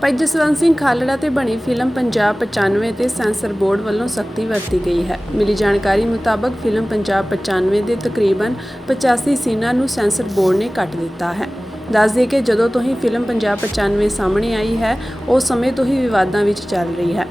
ਭਾਈ ਜਸਵੰਤ ਸਿੰਘ ਖਾਲੜਾ ਤੇ ਬਣੀ ਫਿਲਮ ਪੰਜਾਬ 95 ਤੇ ਸੈਂਸਰ ਬੋਰਡ ਵੱਲੋਂ ਸਖਤੀ ਵਰਤੀ ਗਈ ਹੈ। ਮਿਲੀ ਜਾਣਕਾਰੀ ਮੁਤਾਬਕ ਫਿਲਮ ਪੰਜਾਬ 95 ਦੇ ਤਕਰੀਬਨ 85 ਸੀਨਾਂ ਨੂੰ ਸੈਂਸਰ ਬੋਰਡ ਨੇ ਕੱਟ ਦਿੱਤਾ ਹੈ। ਦੱਸ ਦਈਏ ਕਿ ਜਦੋਂ ਤੋਂ ਹੀ ਫਿਲਮ ਪੰਜਾਬ 95 ਸਾਹਮਣੇ ਆਈ ਹੈ, ਉਸ ਸਮੇਂ ਤੋਂ ਹੀ ਵਿਵਾਦਾਂ ਵਿੱਚ ਚੱਲ ਰਹੀ ਹੈ।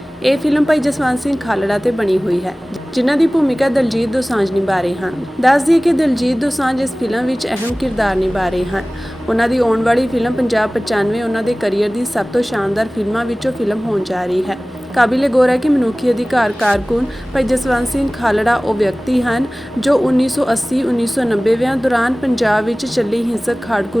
ਇਹ ਫਿਲਮ ਭਾਈ ਜਸਵੰਤ ਸਿੰਘ ਖਾਲੜਾ ਤੇ ਬਣੀ ਹੋਈ ਹੈ। ਜਿਨ੍ਹਾਂ ਦੀ ਭੂਮਿਕਾ ਦਲਜੀਤ ਦੋਸਾਂਝ ਨਿਭਾ ਰਹੇ ਹਨ। ਦੱਸ ਦਈਏ ਕਿ ਦਲਜੀਤ ਦੋਸਾਂਝ ਇਸ ਫਿਲਮ ਵਿੱਚ ਅਹਿਮ ਕਿਰਦਾਰ ਨਿਭਾ ਰਹੇ ਹਨ। ਉਹਨਾਂ ਦੀ ਆਉਣ ਵਾਲੀ ਫਿਲਮ ਪੰਜਾਬ 95 ਉਹਨਾਂ ਦੇ ਕੈਰੀਅਰ ਦੀ ਸਭ ਤੋਂ ਸ਼ਾਨਦਾਰ ਫਿਲਮਾਂ ਵਿੱਚੋਂ ਫਿਲਮ ਹੋਣ ਜਾ ਰਹੀ ਹੈ। ਕਾਬਿਲ ਗੌਰ ਹੈ ਕਿ ਮਨੁੱਖੀ ਅਧਿਕਾਰ ਕਾਰਕੁਨ ਭਾਈ ਜਸਵੰਤ ਸਿੰਘ ਖਾਲੜਾ ਉਹ ਵਿਅਕਤੀ ਹਨ ਜੋ 1980-1990ਵਿਆਂ ਦੌਰਾਨ ਪੰਜਾਬ ਵਿੱਚ ਚੱਲੀ ਹਿੰਸਕ ਖਾੜਕੂ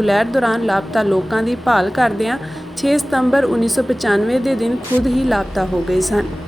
ਲਹਿਰ ਦੌਰਾਨ ਲਾਪਤਾ ਲੋਕਾਂ ਦੀ ਭਾਲ ਕਰਦਿਆਂ 6 ਸਤੰਬਰ 1995 ਦੇ ਦਿਨ ਖੁਦ ਹੀ ਲਾਪਤਾ ਹੋ ਗਏ ਸਨ।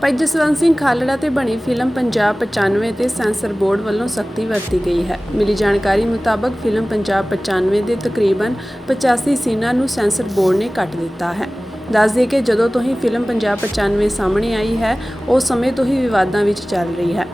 ਭਾਈ ਜਸਵੰਤ ਸਿੰਘ ਖਾਲੜਾ ਤੇ ਬਣੀ ਫਿਲਮ ਪੰਜਾਬ 95 ਤੇ ਸੈਂਸਰ ਬੋਰਡ ਵੱਲੋਂ ਸਖਤੀ ਵਰਤੀ ਗਈ ਹੈ। ਮਿਲੀ ਜਾਣਕਾਰੀ ਮੁਤਾਬਕ ਫਿਲਮ ਪੰਜਾਬ 95 ਦੇ ਤਕਰੀਬਨ 85 ਸੀਨਾਂ ਨੂੰ ਸੈਂਸਰ ਬੋਰਡ ਨੇ ਕੱਟ ਦਿੱਤਾ ਹੈ। ਦੱਸ ਦਈਏ ਕਿ ਜਦੋਂ ਤੋਂ ਹੀ ਫਿਲਮ ਪੰਜਾਬ 95 ਸਾਹਮਣੇ ਆਈ ਹੈ, ਉਸ ਸਮੇਂ ਤੋਂ ਹੀ ਵਿਵਾਦਾਂ ਵਿੱਚ ਚੱਲ ਰਹੀ ਹੈ।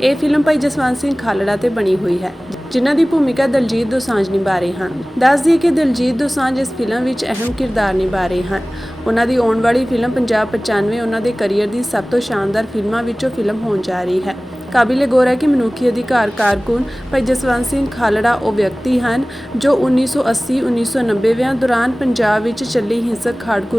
ਇਹ ਫਿਲਮ ਭਾਈ ਜਸਵੰਤ ਸਿੰਘ ਖਾਲੜਾ ਤੇ ਬਣੀ ਹੋਈ ਹੈ, ਜਿਨ੍ਹਾਂ ਦੀ ਭੂਮਿਕਾ ਦਲਜੀਤ ਦੋਸਾਂਝ ਨਿਭਾ ਰਹੇ ਹਨ। ਦੱਸ ਦਈਏ ਕਿ ਦਲਜੀਤ ਦੋਸਾਂਝ ਇਸ ਫਿਲਮ ਵਿੱਚ ਅਹਿਮ ਕਿਰਦਾਰ ਨਿਭਾ ਰਹੇ ਹਨ। ਉਹਨਾਂ ਦੀ ਆਉਣ ਵਾਲੀ ਫਿਲਮ ਪੰਜਾਬ 95 ਉਹਨਾਂ ਦੇ ਕੈਰੀਅਰ ਦੀ ਸਭ ਤੋਂ ਸ਼ਾਨਦਾਰ ਫਿਲਮਾਂ ਵਿੱਚੋਂ ਫਿਲਮ ਹੋਣ ਜਾ ਰਹੀ ਹੈ। ਕਾਬਿਲੇ ਗੌਰ ਹੈ ਕਿ ਮਨੁੱਖੀ ਅਧਿਕਾਰ ਕਾਰਕੁਨ ਭਾਈ ਜਸਵੰਤ ਸਿੰਘ ਖਾਲੜਾ ਉਹ ਵਿਅਕਤੀ ਹਨ ਜੋ 1980-1990ਵਿਆਂ ਦੌਰਾਨ ਪੰਜਾਬ ਵਿੱਚ ਚੱਲੀ ਹਿੰਸਕ ਖਾੜਕੂ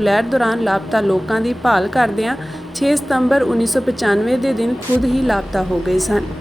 ਲਹਿਰ ਦੌਰਾਨ ਲਾਪਤਾ ਲੋਕਾਂ ਦੀ ਭਾਲ ਕਰਦਿਆਂ 6 ਸਤੰਬਰ 1995 ਦੇ ਦਿਨ ਖੁਦ ਹੀ ਲਾਪਤਾ ਹੋ ਗਏ ਸਨ।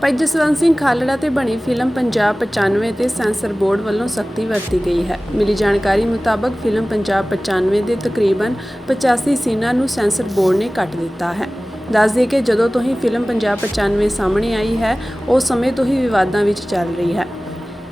ਭਾਈ ਜਸਵੰਤ ਸਿੰਘ ਖਾਲੜਾ ਤੇ ਬਣੀ ਫਿਲਮ ਪੰਜਾਬ 95 ਤੇ ਸੈਂਸਰ ਬੋਰਡ ਵੱਲੋਂ ਸਖਤੀ ਵਰਤੀ ਗਈ ਹੈ। ਮਿਲੀ ਜਾਣਕਾਰੀ ਮੁਤਾਬਕ ਫਿਲਮ ਪੰਜਾਬ 95 ਦੇ ਤਕਰੀਬਨ 85 ਸੀਨਾਂ ਨੂੰ ਸੈਂਸਰ ਬੋਰਡ ਨੇ ਕੱਟ ਦਿੱਤਾ ਹੈ। ਦੱਸ ਦਈਏ ਕਿ ਜਦੋਂ ਤੋਂ ਹੀ ਫਿਲਮ ਪੰਜਾਬ 95 ਸਾਹਮਣੇ ਆਈ ਹੈ ਉਸ ਸਮੇਂ ਤੋਂ ਹੀ ਵਿਵਾਦਾਂ ਵਿੱਚ ਚੱਲ ਰਹੀ ਹੈ।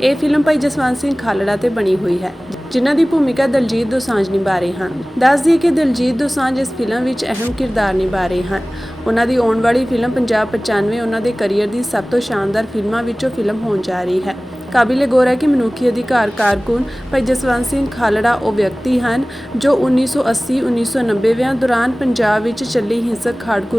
ਇਹ ਫਿਲਮ ਭਾਈ ਜਸਵੰਤ ਸਿੰਘ ਖਾਲੜਾ ਤੇ ਬਣੀ ਹੋਈ ਹੈ। ਜਿਨ੍ਹਾਂ ਦੀ ਭੂਮਿਕਾ ਦਲਜੀਤ ਦੋਸਾਂਝ ਨਿਭਾ ਰਹੇ ਹਨ। ਦੱਸ ਦਈਏ ਕਿ ਦਲਜੀਤ ਦੋਸਾਂਝ ਇਸ ਫਿਲਮ ਵਿੱਚ ਅਹਿਮ ਕਿਰਦਾਰ ਨਿਭਾ ਰਹੇ ਹਨ। ਉਹਨਾਂ ਦੀ ਆਉਣ ਵਾਲੀ ਫਿਲਮ ਪੰਜਾਬ 95 ਉਹਨਾਂ ਦੇ ਕੈਰੀਅਰ ਦੀ ਸਭ ਤੋਂ ਸ਼ਾਨਦਾਰ ਫਿਲਮਾਂ ਵਿੱਚੋਂ ਫਿਲਮ ਹੋਣ ਜਾ ਰਹੀ ਹੈ। ਕਾਬਿਲੇ ਗੌਰ ਹੈ ਕਿ ਮਨੁੱਖੀ ਅਧਿਕਾਰ ਕਾਰਕੁਨ ਭਾਈ ਜਸਵੰਤ ਸਿੰਘ ਖਾਲੜਾ ਉਹ ਵਿਅਕਤੀ ਹਨ ਜੋ 1980-1990ਵਿਆਂ ਦੌਰਾਨ ਪੰਜਾਬ ਵਿੱਚ ਚੱਲੀ ਹਿੰਸਕ ਖਾੜਕੂ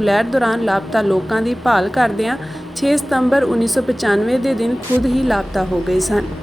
ਲਹਿਰ ਦੌਰਾਨ ਲਾਪਤਾ ਲੋਕਾਂ ਦੀ ਭਾਲ ਕਰਦਿਆਂ 6 ਸਤੰਬਰ 1995 ਦੇ ਦਿਨ ਖੁਦ ਹੀ ਲਾਪਤਾ ਹੋ ਗਏ ਸਨ।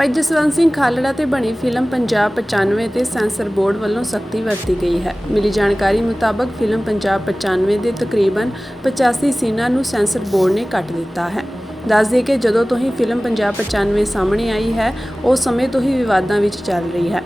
ਭਾਈ ਜਸਵੰਤ ਸਿੰਘ ਖਾਲੜਾ ਤੇ ਬਣੀ ਫਿਲਮ ਪੰਜਾਬ 95 ਤੇ ਸੈਂਸਰ ਬੋਰਡ ਵੱਲੋਂ ਸਖਤੀ ਵਰਤੀ ਗਈ ਹੈ। ਮਿਲੀ ਜਾਣਕਾਰੀ ਮੁਤਾਬਕ ਫਿਲਮ ਪੰਜਾਬ 95 ਦੇ ਤਕਰੀਬਨ 85 ਸੀਨਾਂ ਨੂੰ ਸੈਂਸਰ ਬੋਰਡ ਨੇ ਕੱਟ ਦਿੱਤਾ ਹੈ। ਦੱਸ ਦਈਏ ਕਿ ਜਦੋਂ ਤੋਂ ਹੀ ਫਿਲਮ ਪੰਜਾਬ 95 ਸਾਹਮਣੇ ਆਈ ਹੈ ਉਸ ਸਮੇਂ ਤੋਂ ਹੀ ਵਿਵਾਦਾਂ ਵਿੱਚ ਚੱਲ ਰਹੀ ਹੈ।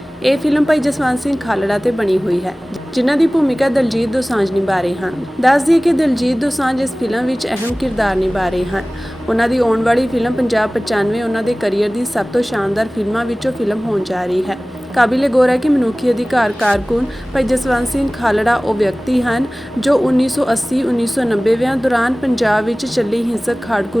ਇਹ ਫਿਲਮ ਭਾਈ ਜਸਵੰਤ ਸਿੰਘ ਖਾਲੜਾ ਤੇ ਬਣੀ ਹੋਈ ਹੈ। ਜਿਨ੍ਹਾਂ ਦੀ ਭੂਮਿਕਾ ਦਲਜੀਤ ਦੋਸਾਂਝ ਨਿਭਾ ਰਹੇ ਹਨ। ਦੱਸ ਦਈਏ ਕਿ ਦਲਜੀਤ ਦੋਸਾਂਝ ਇਸ ਫਿਲਮ ਵਿੱਚ ਅਹਿਮ ਕਿਰਦਾਰ ਨਿਭਾ ਰਹੇ ਹਨ। ਉਹਨਾਂ ਦੀ ਆਉਣ ਵਾਲੀ ਫਿਲਮ ਪੰਜਾਬ 95 ਉਹਨਾਂ ਦੇ ਕੈਰੀਅਰ ਦੀ ਸਭ ਤੋਂ ਸ਼ਾਨਦਾਰ ਫਿਲਮਾਂ ਵਿੱਚੋਂ ਫਿਲਮ ਹੋਣ ਜਾ ਰਹੀ ਹੈ। ਕਾਬਿਲੇ ਗੌਰ ਹੈ ਕਿ ਮਨੁੱਖੀ ਅਧਿਕਾਰ ਕਾਰਕੁਨ ਭਾਈ ਜਸਵੰਤ ਸਿੰਘ ਖਾਲੜਾ ਉਹ ਵਿਅਕਤੀ ਹਨ ਜੋ 1980-1990ਵਿਆਂ ਦੌਰਾਨ ਪੰਜਾਬ ਵਿੱਚ ਚੱਲੀ ਹਿੰਸਕ ਖਾੜਕੂ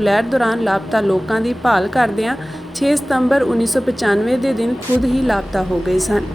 ਲਹਿਰ ਦੌਰਾਨ ਲਾਪਤਾ ਲੋਕਾਂ ਦੀ ਭਾਲ ਕਰਦਿਆਂ 6 ਸਤੰਬਰ 1995 ਦੇ ਦਿਨ ਖੁਦ ਹੀ ਲਾਪਤਾ ਹੋ ਗਏ ਸਨ।